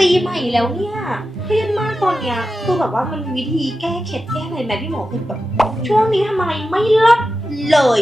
ปีใหม่แล้วเนี่ยเครียดมากตอนเนี้ยคือแบบว่ามันมีวิธีแก้เข็ดแก้อะไรไหมพี่หมอคือแบบช่วงนี้ทำอะไรไม่เลิศเลย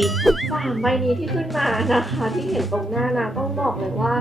สามใบนี้ที่ขึ้นมานะคะ ที่เห็นตรงหน้านะต้องบอกเลยว่า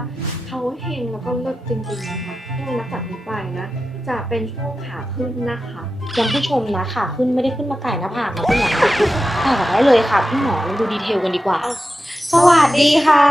เขาเฮงแล้วก็เลิศจริงๆนะคะช่วงนับจากนี้ไปนะ จะเป็นช่วงขาขึ้นนะคะยังผู้ชมนะค่ะขึ้นไม่ได้ขึ้นมาไก่หน้าผากนะพี่หมอต่อได้เลยค่ะพี่หมอเราดูดีเทลกันดีกว่า สวัสดีค่ะ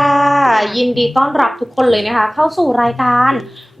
ยินดีต้อนรับทุกคนเลยนะคะ เข้าสู่รายการ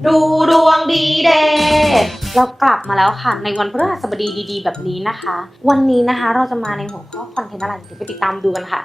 ดูดวงดีเดย์เรากลับมาแล้วค่ะ ในวันพฤหัสบดีดี ๆ แบบนี้นะคะ วันนี้นะคะเราจะมาในหัวข้อคอนเทนต์อะไรเดี๋ยวไปติดตามดูกันค่ะ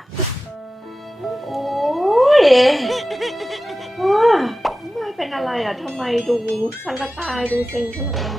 โอ้ยว้าไม่เป็นอะไรอะทำไมดูสังกะตายดูเซ็งขนาดนั้น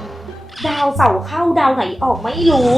ดาวเสาร์เข้าดาวไหนออกไม่รู้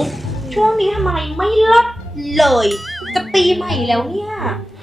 ช่วงนี้ทำอะไรไม่เลิศเลย จะปีใหม่แล้วเนี่ย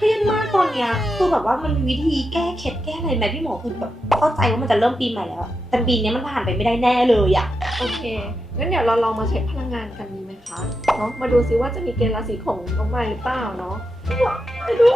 เครียดมากตอนเนี้ยคือแบบว่ามันมีวิธีแก้เข็ดแก้อะไรไหมพี่หมอคือแบบเข้าใจว่ามันจะเริ่มปีใหม่แล้วแต่ปีเนี้ยมันผ่านไปไม่ได้แน่เลยอะโอเค งั้นเดี๋ยวเราลองมาเช็คพลังงานกันดีไหมคะเนาะมาดูซิว่าจะมีเกณฑ์ราศีของน้องใหม่หรือเปล่าเนาะไปดู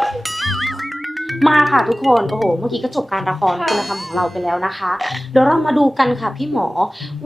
มาค่ะทุกคนโอ้โหเมื่อกี้ก็จบการละครค่ะ คุณธรรมของเราไปแล้วนะคะ เดี๋ยวเรามาดูกันค่ะพี่หมอ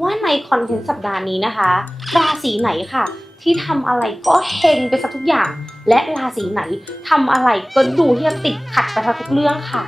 ว่าในคอนเทนต์สัปดาห์นี้นะคะ ราศีไหนค่ะ ที่ทำอะไรก็เฮงไปซะทุกอย่าง และราศีไหนทำอะไรก็ดูที่จะติดขัดไปซะทุกเรื่องค่ะ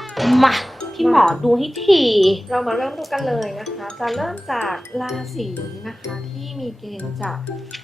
มาพี่หมอดูให้ที เรามาเริ่มดูกันเลยนะคะ จะเริ่มจากราศีนะคะ ที่มีเกณฑ์จะ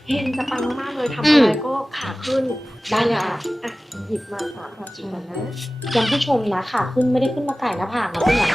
เฮงจะปังมากๆเลยทำอะไรก็ขาขึ้นได้เลยค่ะอะหยิบมาสามราศีก่อนนะยังผู้ชมนะขาขึ้นไม่ได้ขึ้นมาไก่หน้าผากนะพี่หมอ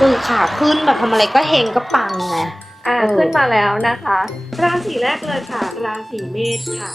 คือขาขึ้นแบบทำอะไรก็เฮงก็ปังไง อะเออ ขึ้นมาแล้วนะคะ ราศีแรกเลยค่ะ ราศีเมษค่ะ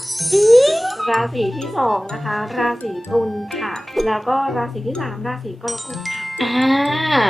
ราศีที่สองนะคะ ราศีตุลค่ะ แล้วก็ราศีที่สามราศีกรกฎค่ะ อ่า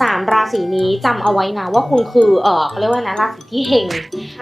สามราศีนี้จำเอาไว้นะว่าคุณคือ เออเขาเรียกว่านะราศีที่เฮง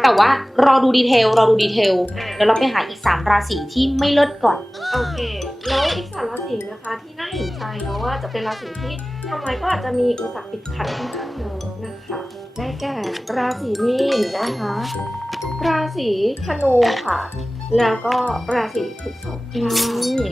แต่ว่ารอดูดีเทลรอดูดีเทลอะเดี๋ยวเราไปหาอีกสามราศีที่ไม่เลิศก่อน โอเค แล้วอีกสามราศีนะคะที่น่าเห็นใจเนาะว่าจะเป็นราศีที่ทำอะไรก็อาจจะมีอุปสรรคติดขัดค่อนข้างเยอะนะคะ ได้แก่ราศีมีนนะคะ ราศีธนูค่ะ แล้วก็ราศีพฤษภอืม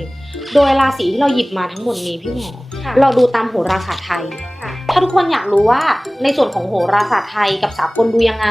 โดยราศีที่เราหยิบมาทั้งหมดนี้พี่หมอ ค่ะเราดูตามโหราศาสตร์ไทย ค่ะ ถ้าทุกคนอยากรู้ว่าในส่วนของโหราศาสตร์ไทยกับสากลดูยังไง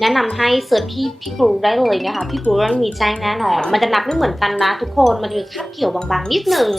แนะนำให้เสิร์ชพี่พี่กรูได้เลยนะคะพี่กรูต้องมีแจ้งแน่นอน มันจะนับไม่เหมือนกันนะทุกคนมันจะมีคาบเกี่ยวบางๆนิดนึง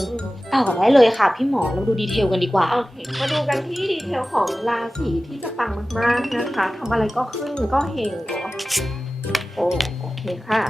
ต่อได้เลยค่ะ พี่หมอเราดูดีเทลกันดีกว่าโอเคมาดูกันที่ดีเทลของราศีที่จะปังมากๆนะคะทำอะไรก็ขึ้นก็เฮงเนาะโอโอเคค่ะ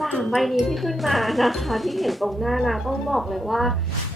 สามใบนี้ที่ขึ้นมานะคะ ที่เห็นตรงหน้านะต้องบอกเลยว่า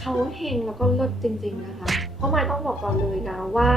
เขาเฮงแล้วก็เลิศจริง ๆนะคะ ราะไม่ต้องบอกก่อนเลยนะว่า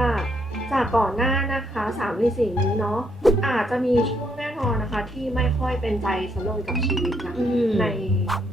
จากก่อนหน้านะคะสามในสิ่งนี้เนาะอาจจะมีช่วงแน่นอนนะคะ ที่ไม่ค่อยเป็นใจสลยกับชีวิตนะอืมใน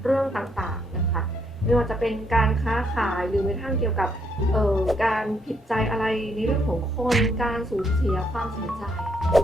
เรื่องต่างๆนะคะไม่ว่าจะเป็นการค้าขายหรือแม้กระทั่งเกี่ยวกับเอ่อการผิดใจอะไรในเรื่องของคนการสูญเสียความเสียใจ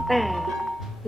แต่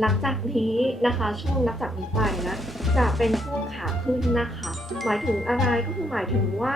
หลังจากนี้นะคะช่วงนับจากนี้ไปนะจะเป็นช่วงขาขึ้นนะคะ หมายถึงอะไรก็คือหมายถึงว่า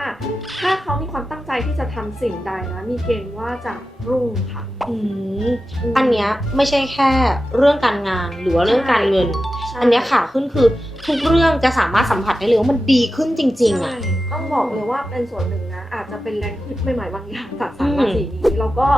ถ้าเขามีความตั้งใจที่จะทำสิ่งใดนะมีเกณฑ์ว่าจะรุ่งค่ะอืมอันเนี้ยไม่ใช่แค่เรื่องการงานหรือว่าเรื่องการเงินใช่อันเนี้ยค่ะขึ้นคือทุกเรื่องจะสามารถสัมผัสได้เลยว่ามันดีขึ้นจริงๆอะใช่ต้องบอกเลยว่าเป็นส่วนหนึ่งนะอาจจะเป็นแรงขึ้นใหม่ๆบางอย่างจากสามอืมราศีนี้แล้วก็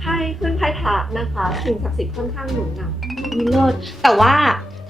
ไพ่ขึ้นไพ่ถานะคะสิ่งศักดิ์สิทธิ์ค่อนข้างหนุนนำ ไม่เลิศแต่ว่า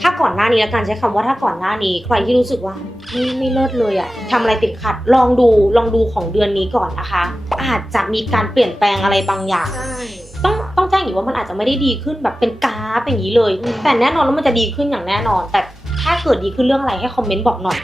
ถ้าก่อนหน้านี้แล้วกันใช้คำว่าถ้าก่อนหน้านี้ใครที่รู้สึกว่าไม่ไม่เลิศเลยอะทำอะไรติดขัดลองดูลองดูของเดือนนี้ก่อนนะคะ อาจจะมีการเปลี่ยนแปลงอะไรบางอย่าง ใช่ ต้องต้องแจ้งอยู่ว่ามันอาจจะไม่ได้ดีขึ้นแบบเป็นกราฟอย่างนี้เลย อืม แต่แน่นอนแล้วมันจะดีขึ้นอย่างแน่นอน แต่ถ้าเกิดดีขึ้นเรื่องอะไรให้คอมเมนต์บอกหน่อย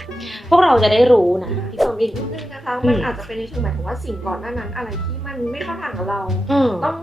พวกเราจะได้รู้นะเสริมอีกนิดนึงนะคะอืมมันอาจจะเป็นในเชิงหมายถึงว่าสิ่งก่อนหน้านั้น อะไรที่มันไม่เข้าทางกับเรา อืม ต้อง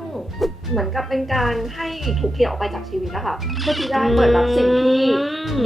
เหมือนกับเป็นการให้ถูกเคลียร์ออกไปจากชีวิตนะคะเพื่อที่ได้เปิดรับสิ่งที่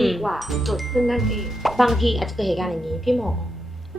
ดีกว่าเกิดขึ้นนั่นเองบางทีอาจจะเกิดเหตุการณ์อย่างนี้ พี่หมอ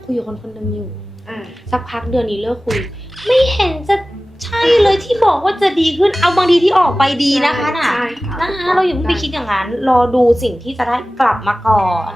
คุยกับคนคนหนึงอยู่ อ่าสักพักเดือนนี้เลิกคุย ไม่เห็นจะใช่เลยที่บอกว่าจะดีขึ้นเอาบางทีที่ออกไปดีนะคะน่ะใช่ค่ะนะคะเราอย่าเพิ่งไปคิดอย่างนั้น รอดูสิ่งที่จะได้กลับมาก่อน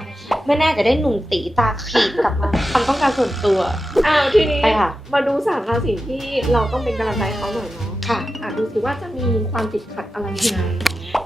ไม่แน่จะได้หนุ่มตีตาขีดกลับมาความต้องการส่วนตัว อ้าวทีนี้ไปค่ะ มาดูสามราศีที่เราต้องเป็นกำลังใจให้เขาหน่อยเนาะค่ะ อะดูสิว่าจะมีความติดขัดอะไรยังไง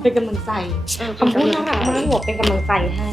เป็นกำลังใจเออคำพูดน่ารักมากหัวเป็นกำลังใจให้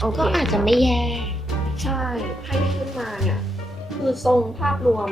โอเคก็อาจจะไม่แย่ ใช่ไพ่ที่ขึ้นมาเนี่ย คือทรงภาพรวม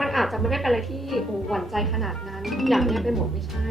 มันอาจจะไม่ได้เป็นอะไรที่โอ้หวั่นใจขนาดนั้นทุกอย่างเนี่ยไปหมดไม่ใช่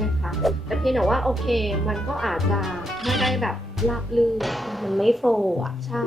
นะคะแต่เพียงแต่ว่าโอเค มันก็อาจจะไม่ได้แบบราบลื่นมันไม่โฟล์อะใช่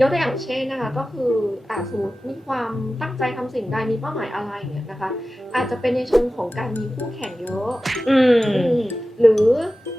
ยกตัวอย่างเช่นนะคะก็คืออาจสมมติมีความตั้งใจทำสิ่งใดมีเป้าหมายอะไรเนี่ยนะคะ อาจจะเป็นในเชิงของการมีคู่แข่งเยอะ อืมอืมหรือ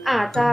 อาจจะ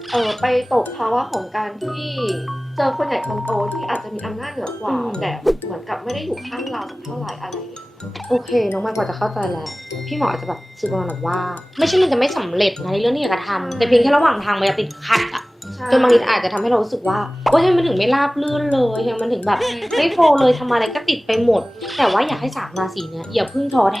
เออไปตกภาวะของการที่เจอคนใหญ่คนโตที่อาจจะมีอำนาจเหนือกว่า อืม แต่เหมือนกับไม่ได้อยู่ข้างเราสักเท่าไหร่อะไรอย่างเงี้ยโอเค น้องไมค์พอจะเข้าใจแล้ว พี่หมออาจจะแบบสื่อประมาณแบบว่า ไม่ใช่มันจะไม่สำเร็จนะในเรื่องที่อยากจะทำแต่เพียงแค่ระหว่างทางมันจะติดขัดอะใช่จนบางทีอาจจะทำให้เรารู้สึกว่าโอ้ยทำไมมันถึงไม่ราบลื่นเลยทำไมมันถึงแบบไม่โฟล์เลยทำอะไรก็ติดไปหมด แต่ว่าอยากให้สามราศีเนี้ยอย่าเพิ่งท้อแ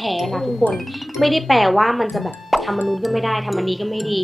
ท้นะทุกคน ไม่ได้แปลว่ามันจะแบบทำมันนู้นก็ไม่ได้ทำมันนี้ก็ไม่ดี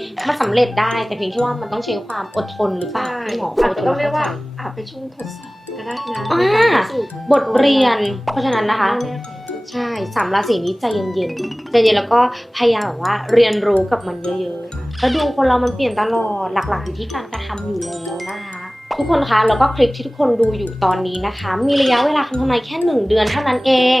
มันสำเร็จได้แต่เพียงแค่ว่ามันต้องใช้ความอดทนหรือเปล่าใช่พี่หมออาจจะต้องเรียกว่าข้ใจอาจเป็นช่วงทดสอบก็ได้นะอ่าในการพิสูจน์บทเรียน เพราะฉะนั้นนะคะแน่ของตัวใช่สามราศีนี้ใจเย็นๆใจเย็นแล้วก็พยายามแบบว่าเรียนรู้กับมันเยอะๆแล้วดูคนเรามันเปลี่ยนตลอดหลักๆอยู่ที่การกระทำอยู่แล้วนะคะ ทุกคนคะแล้วก็คลิปที่ทุกคนดูอยู่ตอนนี้นะคะ มีระยะเวลาคำทำนายแค่ 1 เดือนเท่านั้นเอง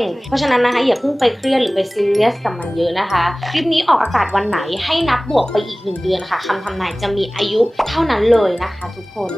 เพราะฉะนั้นนะคะอย่าเพิ่งไปเครียดหรือไปซีเรียสกับมันเยอะนะคะ คลิปนี้ออกอากาศวันไหนให้นับบวกไปอีก 1 เดือนค่ะคำทำนายจะมีอายุเท่านั้นเลยนะคะ ทุกคน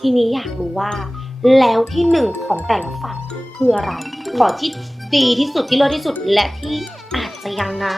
ทีนี้อยากรู้ว่า แล้วที่หนึ่งของแต่ละฝั่งคืออะไรขอที่ ดีที่สุดที่เลิศที่สุดและที่อาจจะยังนะ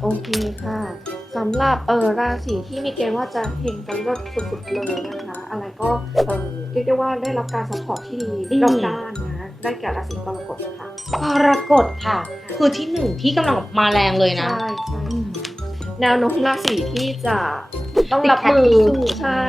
โอเคค่ะสำหรับเออราศีที่มีเกณฑ์ว่าจะเฮงกันเลิศสุดๆเลยนะคะ อะไรก็เออเรียกได้ว่าได้รับการสปอร์ตที่ดีอืมรอบด้านนะได้แก่ราศีกรกฎค่ะกรกฎค่ะ คือที่หนึ่งที่กำลังมาแรงเลยนะ ใช่ใช่แนวโน้มราศีที่จะต้องติดรับขัดมือที่สุด ใช่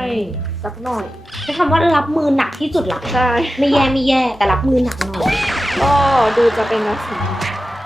สักหน่อยใช้คำว่ารับมือหนักที่สุดละใช่ ไม่แย่ไม่แย่แต่รับมือหนักหน่อย ก็ดูจะเป็นราศี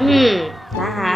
อืมนะคะ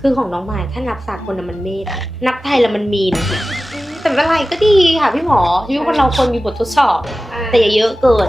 คือของน้องหมายถ้านับสากลน่ะมันเมธนับไทยแล้วมันมีนแต่ไม่เป็นไรก็ดีค่ะพี่หมอชีวิตคนเราคนมีบททดสอบอ่าแต่อย่าเยอะเกิน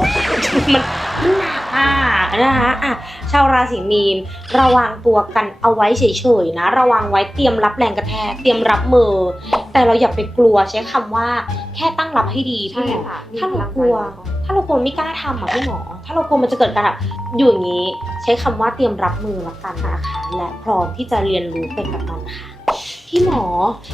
มันมันหนักอะนะคะอะชาวราศีมีน ระวังตัวกันเอาไว้เฉยๆนะ ระวังไว้เตรียมรับแรงกระแทกเตรียมรับมือ แต่เราอย่าไปกลัวใช้คำว่า แค่ตั้งรับให้ดีใช่พี่หมอค่ะมีถ้าพเราลังกลัวใจ ถ้าเรากลัวไม่กล้าทำอะพี่หมอ ถ้าเรากลัวมันจะเกิดการแบบอยู่อย่างนี้ ใช้คำว่าเตรียมรับมือละกันนะคะและพร้อมที่จะเรียนรู้ไปกับมันค่ะพี่หมอ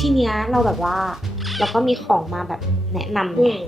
ทีเนี้ยเราแบบว่า เราก็มีของมาแบบแนะนำอืไงม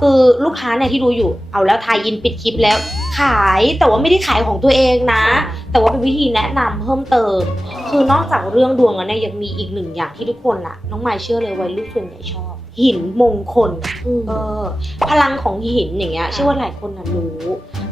คือลูกค้าเนี่ยที่ดูอยู่ เอาแล้วทายอินปิดคลิปแล้ว ขายแต่ว่าไม่ได้ขายของตัวเองนะ แต่ว่าเป็นวิธีแนะนำเพิ่มเติม คือนอกจากเรื่องดวงแล้วเนี่ยยังมีอีกหนึ่งอย่างที่ทุกคนน่ะ น้องไมายเชื่อเลยวัยรุ่นส่วนใหญ่ชอบ หินมงคลอืมเออพลังของหินอย่างเงี้ยเชื่อว่าหลายคนน่ะรู้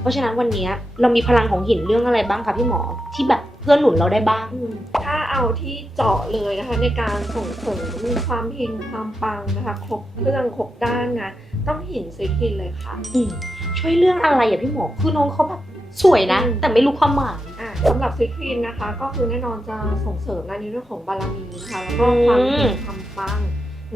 เพราะฉะนั้นวันเนี้ยเรามีพลังของหินเรื่องอะไรบ้างคะพี่หมอที่แบบเพื่อนหนุนเราได้บ้างอืมถ้า เอาที่เจาะเลยนะคะในการส่งเสริมความเฮงความปังนะคะครบเครื่องครบด้านนะต้องหินซีคินเลยค่ะ อืมช่วยเรื่องอะไรอะพี่หมอคือน้องเขาแบบสวยนะ อืม แต่ไม่รู้ความหมาย อะสำหรับซีคินนะคะ ก็คือแน่นอนจะส่งเสริมในเรื่องของบารมีนะคะแล้วก็ความเฮงความปัง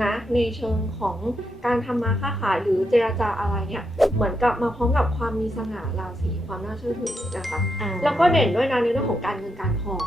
นะในเชิงของการทำมาค้าขายหรือเจรจาอะไรเนี่ยเหมือนกับมาพร้อมกับความมีสง่าราศีความน่าเชื่อถือนะคะอ่าแล้วก็เด่นด้วยนะในเรื่องของการเงินการทอง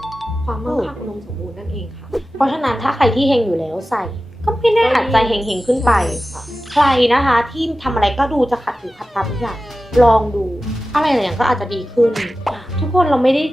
ความมั่งคั่งอุดมสมบูรณ์นั่นเองค่ะ เพราะฉะนั้นถ้าใครที่เฮงอยู่แล้วใส่ ก็ไม่แน่อาจจะเฮงเฮงๆขึ้นไปใช่ค่ะใครนะคะ ที่ทำอะไรก็ดูจะขัดหูขัดตาทุกอย่างลองดู อะไรหลายอย่างก็อาจจะดีขึ้น ทุกคนเราไม่ได้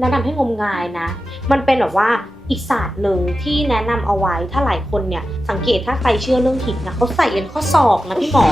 แนะนำให้งมงายนะ มันเป็นแบบว่า อีกศาสตร์หนึ่งที่แนะนำเอาไว้ถ้าหลายคนเนี่ย สังเกตถ้าใครเชื่อเรื่องหินนะเขาใส่ยันข้อศอกนะพี่หมอ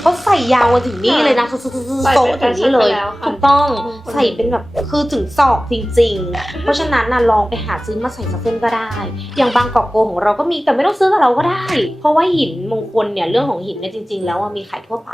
เขาใส่ยาวมาถึงนี่เลยนะโซถึงนี่เลยถูกต้องใส่เป็นแบบคือถึงศอกจริง ๆ เพราะฉะนั้นน่ะลองไปหาซื้อมาใส่สักเส้นก็ได้ อย่างบางกอกโกของเราก็มีแต่ไม่ต้องซื้อกับเราก็ได้ เพราะว่าหินมงคลเนี่ยเรื่องของหินเนี่ยจริง ๆ แล้วอะมีขายทั่วไป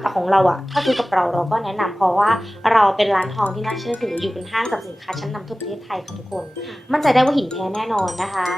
แต่ของเราอะถ้าซื้อกับเราเราก็แนะนำเพราะว่าเราเป็นร้านทองที่น่าเชื่อถืออยู่เป็นห้างสรรพสินค้าชั้นนำทั่วประเทศไทยค่ะทุกคน มั่นใจได้ว่าหินแท้แน่นอนนะคะ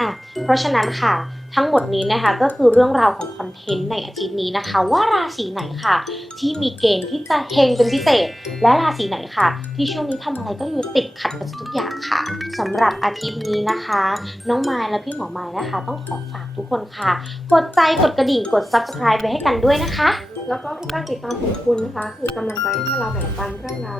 อะเพราะฉะนั้นค่ะทั้งหมดนี้นะคะก็คือเรื่องราวของคอนเทนต์ในอาทิตย์นี้นะคะ ว่าราศีไหนค่ะ ที่มีเกณฑ์ที่จะเฮงเป็นพิเศษ และราศีไหนค่ะ ที่ช่วงนี้ทำอะไรก็อยู่ติดขัดไปทุกอย่างค่ะสำหรับอาทิตย์นี้นะคะ น้องไมล์และพี่หมอไมล์นะคะ ต้องขอฝากทุกคนค่ะ กดใจกดกระดิ่งกด subscribe ไปให้กันด้วยนะคะ แล้วก็ทุกการติดตามของคุณนะคะ คือกำลังใจให้เราแบ่งปันเรื่องราว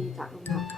ดีๆจากลุงนับค่ะ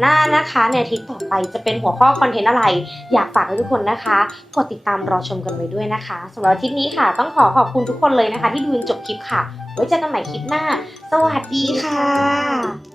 หน้านะคะในอาทิตย์ต่อไปจะเป็นหัวข้อคอนเทนต์อะไร อยากฝากให้ทุกคนนะคะกดติดตามรอชมกันไว้ด้วยนะคะสำหรับอาทิตย์นี้ค่ะ ต้องขอขอบคุณทุกคนเลยนะคะ ที่ดูจนจบคลิปค่ะ ไว้เจอกันใหม่คลิปหน้า สวัสดีค่ะ